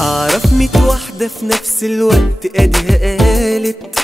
اعرف ميت واحدة في نفس الوقت أديها قالت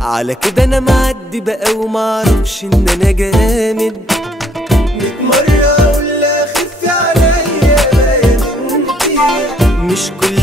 على كده أنا معدي بقى ومعرفش إن أنا جامد.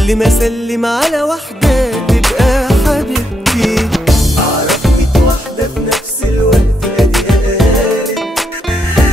كل ما اسلم على واحدة تبقى حبيبتي. اعرف ميت واحدة في نفس الوقت اديها قالت.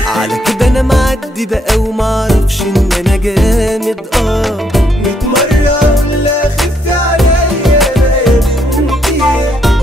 على كده أنا معدي بقى ومعرفش إن أنا جامد. آه. ميت مرة أقول لها خفي عليا يا بنتي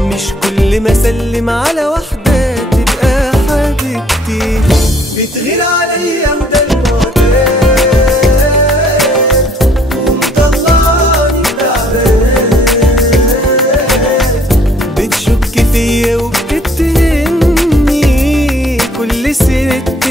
مش كل ما اسلم على واحدة تبقى حبيبتي. بتغير عليا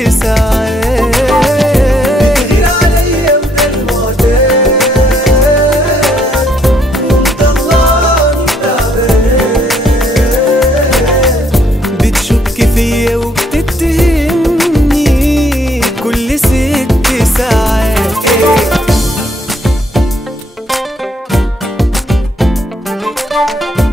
ست ساعات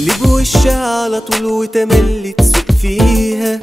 تقلب وشها على طول وتملي تسوق فيها.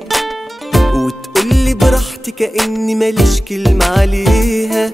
وتقولي براحتي كأني ماليش كلمة عليها.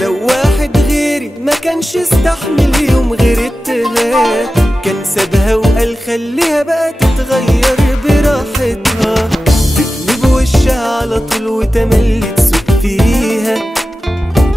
لو واحد غيري ما كانش استحمل يوم غيرتها كان سابها وقال خليها بقى تتغير براحتها. تقلب وشها على طول وتملي تسوق فيها.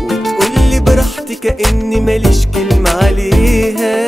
وتقولي براحتي كأني ماليش كلمة عليها.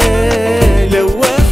لو واحد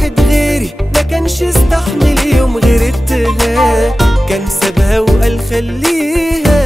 كانش استحمل يوم غيرتها كان سابها وقال خليها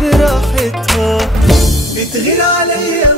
براحتها. بتغير عليا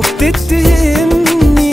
وبتتهمني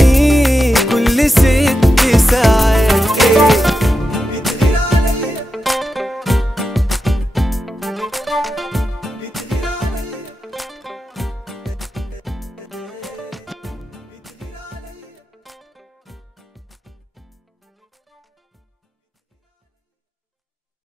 كل ست ساعات.